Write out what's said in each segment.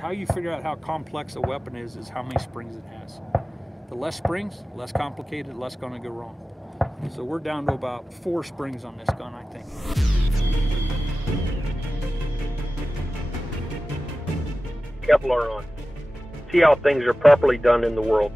how you figure out how complex a weapon is is how many springs it has. The less springs, less complicated, less going to go wrong. So we're down to about four springs on this gun, I think. Kevlar on. See how things are properly done in the world,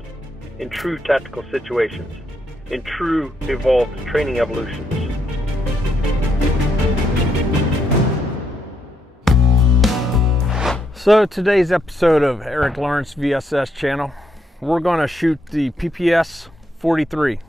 in true tactical situations, in true evolved training evolutions. So today's episode of Erik Lawrence VSS channel, we're going to shoot the PPS 43,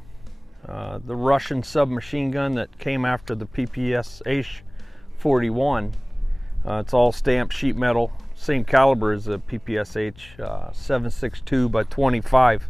uh, the Russian submachine gun that came after the PPS H 41. Uh, it's all stamped sheet metal, same caliber as the PPSH uh, 762 by 25.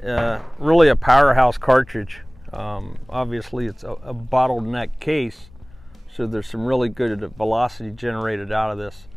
Uh, really a powerhouse cartridge. Um, obviously, it's a, a bottleneck case, so there's some really good velocity generated out of this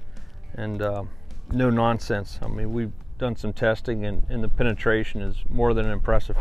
and uh, no nonsense. I mean, we've done some testing and, and the penetration is more than impressive.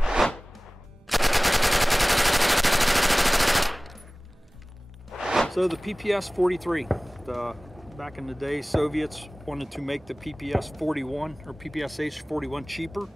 So the PPS 43, the, back in the day, Soviets wanted to make the PPS 41 or PPSH 41 cheaper,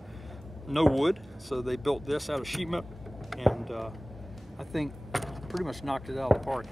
no wood, so they built this out of sheet metal, and uh, I think pretty much knocked it out of the park.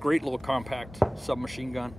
Great little compact submachine gun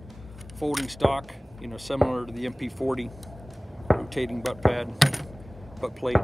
folding stock, you know, similar to the MP40, rotating butt pad, butt plate.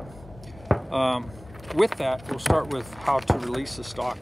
Um, with that, we'll start with how to release the stock.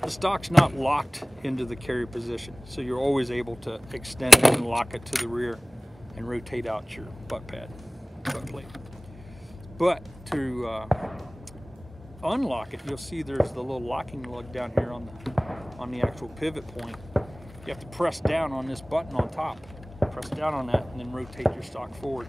The stock's not locked into the carry position, so you're always able to extend it and lock it to the rear and rotate out your butt pad, butt plate. But to uh, unlock it, you'll see there's the little locking lug down here on the on the actual pivot point you have to press down on this button on top. Press down on that and then rotate your stock forward.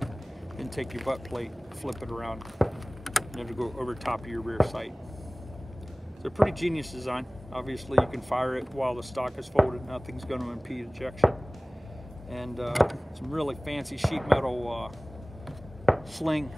Then take your butt plate, flip it around, and it'll go over top of your rear sight. It's a pretty genius design. Obviously you can fire it while the stock is folded. Nothing's going to impede ejection. And uh, some really fancy sheet metal uh, sling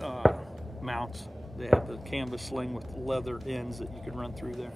uh, mounts. They have the canvas sling with leather ends that you can run through there.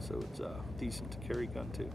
So it's uh, decent to carry gun too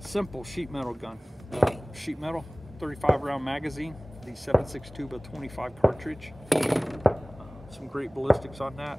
simple sheet metal gun. Uh, sheet metal, 35 round magazine, the 7.62 by 25 cartridge. Uh, some great ballistics on that.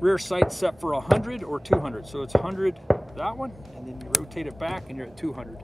Rear sight set for 100 or 200. So it's 100 that one, and then you rotate it back and you're at 200.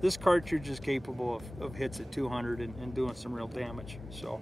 This cartridge is capable of, of hits at 200 and, and doing some real damage. So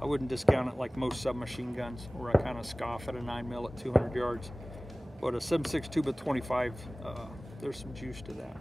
I wouldn't discount it like most submachine guns where I kind of scoff at a 9 mil at 200 yards. But a 7.62 by 25, uh, there's some juice to that.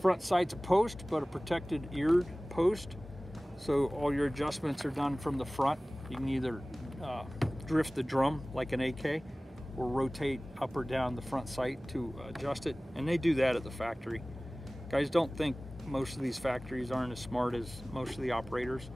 Front sight's a post, but a protected eared post. So all your adjustments are done from the front. You can either uh, drift the drum like an AK or rotate up or down the front sight to adjust it. And they do that at the factory. Guys, don't think most of these factories aren't as smart as most of the operators.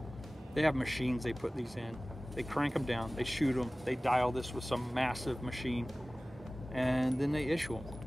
They have machines they put these in. They crank them down, they shoot them, they dial this with some massive machine, and then they issue them.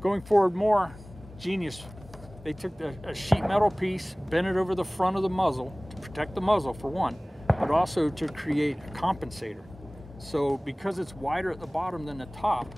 Going forward more, genius they took the, a sheet metal piece, bent it over the front of the muzzle to protect the muzzle for one, but also to create a compensator. So because it's wider at the bottom than the top,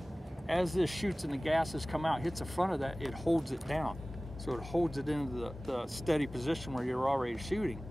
as this shoots and the gases come out, hits the front of that, it holds it down. So it holds it into the, the steady position where you're already shooting.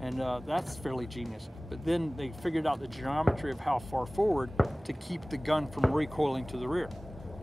And uh, that's fairly genius. But then they figured out the geometry of how far forward to keep the gun from recoiling to the rear.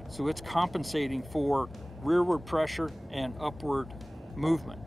So it's compensating for rearward pressure and upward movement.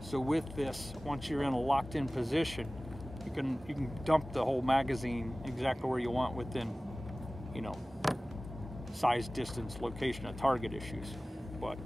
So with this, once you're in a locked in position, you can you can dump the whole magazine exactly where you want within, you know, size, distance, location of target issues. But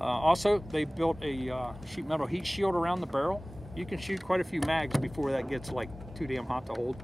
uh, also, they built a uh, sheet metal heat shield around the barrel. You can shoot quite a few mags before that gets like too damn hot to hold.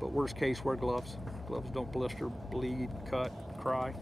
But worst case, wear gloves. Gloves don't blister, bleed, cut, cry.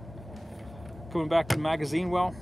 Coming back to the magazine well,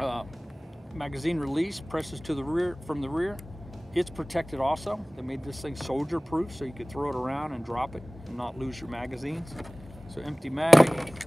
uh, magazine release presses to the rear from the rear. It's protected also. They made this thing soldier proof so you could throw it around and drop it and not lose your magazines. So empty mag,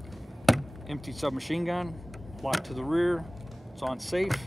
empty submachine gun, locked to the rear. It's on safe.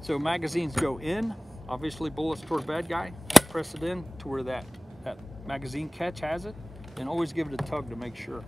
So magazines go in, obviously bullets toward bad guy. Press it in to where that, that magazine catch has it and always give it a tug to make sure.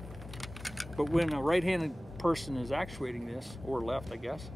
But when a right-handed person is actuating this, or left, I guess,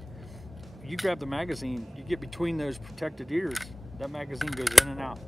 you grab the magazine, you get between those protected ears, that magazine goes in and out.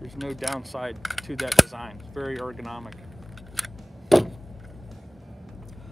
There's no downside to that design. It's very ergonomic.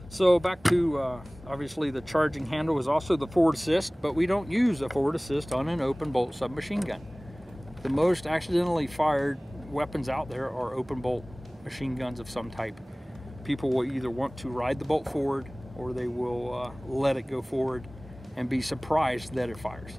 So back to uh, obviously the charging handle is also the forward assist, but we don't use a forward assist on an open bolt submachine gun. The most accidentally fired weapons out there are open bolt machine guns of some type. People will either want to ride the bolt forward or they will uh, let it go forward and be surprised that it fires.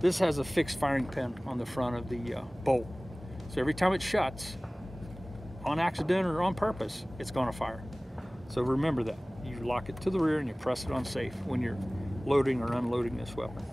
This has a fixed firing pin on the front of the uh, bolt. So every time it shuts, on accident or on purpose, it's going to fire. So remember that. You lock it to the rear and you press it on safe when you're loading or unloading this weapon.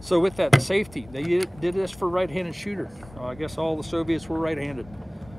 So with that, the safety, they did this for right-handed shooter. Uh, I guess all the Soviets were right-handed.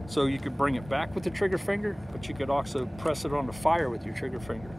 So you could bring it back with the trigger finger, but you could also press it on the fire with your trigger finger.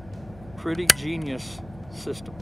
Pretty genius system.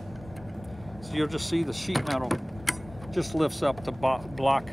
So you'll just see the sheet metal just lifts up to block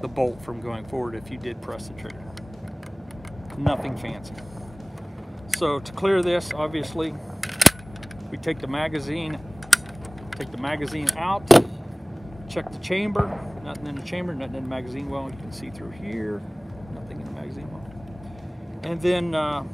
the bolt from going forward if you did press the trigger. Nothing fancy. So to clear this, obviously, we take the magazine, take the magazine out, check the chamber, nothing in the chamber, nothing in the magazine well, you can see through here, nothing in the. And then uh,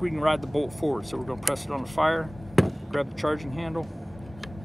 we can ride the bolt forward. So we're gonna press it on the fire, grab the charging handle,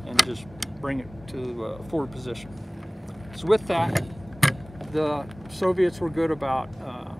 and just bring it to uh, forward position. So with that, the Soviets were good about uh,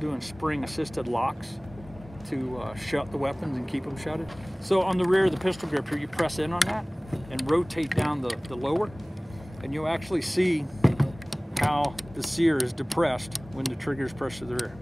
doing spring assisted locks to uh, shut the weapons and keep them shutted. So on the rear of the pistol grip here, you press in on that and rotate down the, the lower and you'll actually see how the sear is depressed when the trigger is pressed to the rear.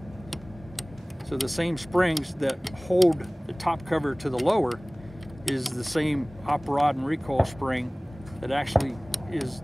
So the same springs that hold the top cover to the lower is the same op rod and recoil spring that actually is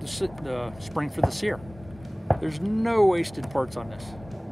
the, the spring for the sear. There's no wasted parts on this.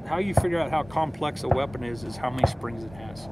How you figure out how complex a weapon is, is how many springs it has.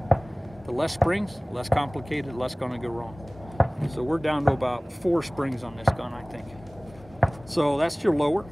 The less springs, less complicated, less gonna go wrong. So we're down to about four springs on this gun, I think. So that's your lower.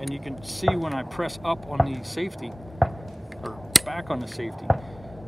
And you can see when I press up on the safety, back on the safety,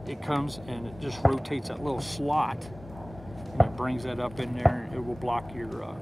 it comes and it just rotates that little slot and it brings that up in there. and It will block your uh,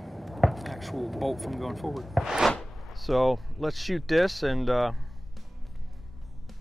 actual bolt from going forward. So let's shoot this and uh,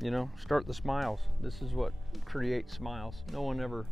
you know, start the smiles. This is what creates smiles. No one ever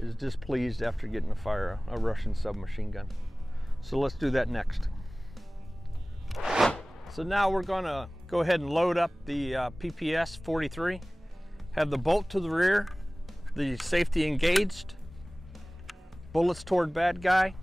is displeased after getting to fire a, a Russian submachine gun. So let's do that next. So now we're gonna go ahead and load up the uh, PPS 43. Have the bolt to the rear, the safety engaged, bullets toward bad guy,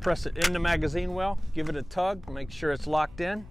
press it in the magazine well, give it a tug, make sure it's locked in.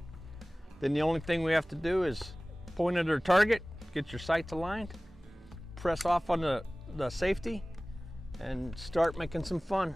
Then the only thing we have to do is point at our target, get your sights aligned, press off on the, the safety, and start making some fun.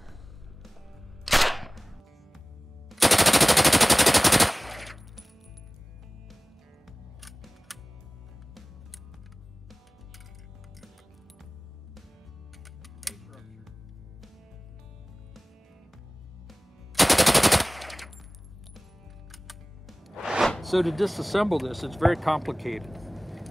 So to disassemble this, it's very complicated.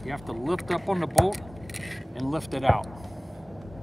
You have to lift up on the bolt and lift it out.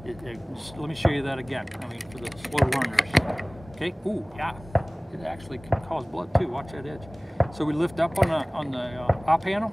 It, it, let me show you that again. I mean, for the slow learners. Okay, ooh, yeah. It actually can cause blood too. Watch that edge. So we lift up on the, on the uh, op panel,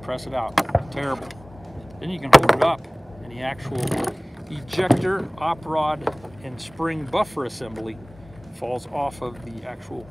press it out. Terrible. Then you can hold it up and the actual ejector, op rod, and spring buffer assembly falls off of the actual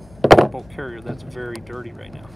bolt carrier that's very dirty right now.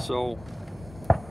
So, I'll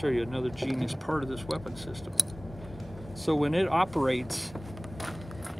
show you another genius part of this weapon system. So when it operates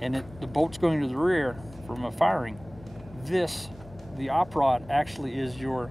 and it, the bolt's going to the rear from a firing, this, the op rod actually is your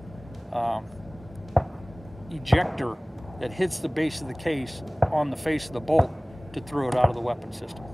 um, ejector that hits the base of the case on the face of the bolt to throw it out of the weapon system.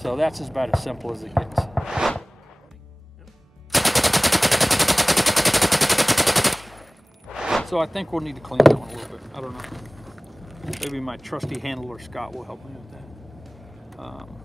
So that's about as simple as it gets. So I think we'll need to clean that one a little bit. I don't know. Maybe my trusty handler Scott will help me with that. Um,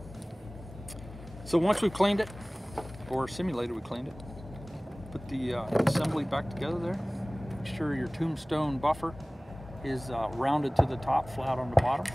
so once we've cleaned it, or simulated we cleaned it, put the uh, assembly back together there. Make sure your tombstone buffer is uh, rounded to the top, flat on the bottom.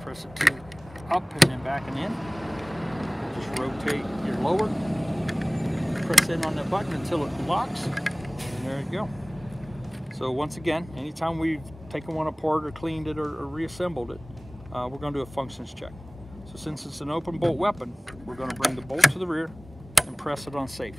Press it to up and then back and in. Just rotate your lower. Press in on the button until it locks. There you go. So once again, anytime we've taken one apart or cleaned it or, or reassembled it, uh, we're going to do a functions check. So since it's an open bolt weapon, we're going to bring the bolt to the rear and press it on safe.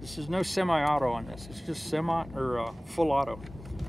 This is no semi-auto on this. It's just semi or uh, full auto.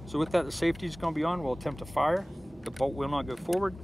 So with that, the safety is going to be on. We'll attempt to fire. The bolt will not go forward.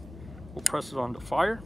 We'll press it on to fire.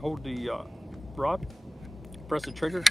Hold the uh, rod, press the trigger,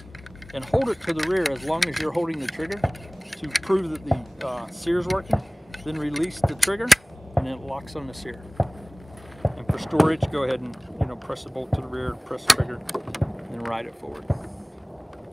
and hold it to the rear as long as you're holding the trigger to prove that the uh, sear is working. Then release the trigger, and it locks on the sear. And for storage, go ahead and you know press the bolt to the rear, press the trigger, and ride it forward.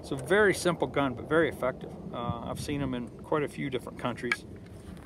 So very simple gun, but very effective. Uh, I've seen them in quite a few different countries.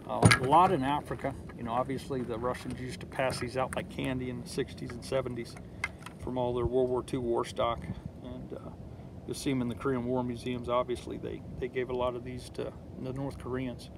Uh, a lot in Africa. You know, obviously the Russians used to pass these out like candy in the 60s and 70s from all their World War II war stock. And uh, you'll see them in the Korean War museums. Obviously, they, they gave a lot of these to the North Koreans.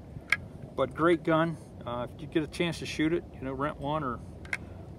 But great gun. Uh, if you get a chance to shoot it, you know, rent one or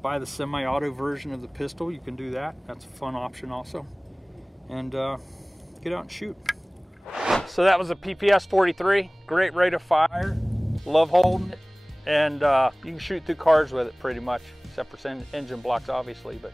buy the semi-auto version of the pistol. You can do that. That's a fun option also. And uh, get out and shoot. So that was a PPS 43. Great rate of fire. Love holding it. And uh, you can shoot through cars with it pretty much, except for engine blocks obviously, but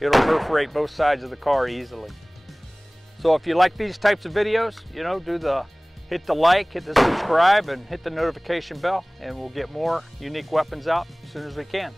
it'll perforate both sides of the car easily. So if you like these types of videos, you know, do the hit the like, hit the subscribe, and hit the notification bell, and we'll get more unique weapons out as soon as we can.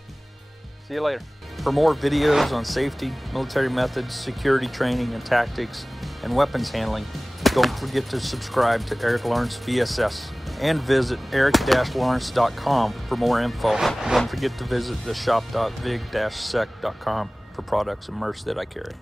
See you later. For more videos on safety, military methods, security training and tactics, and weapons handling, don't forget to subscribe to Erik Lawrence VSS and visit erik-lawrence.com for more info. Don't forget to visit the shop.vig-sec.com for products and merch that I carry.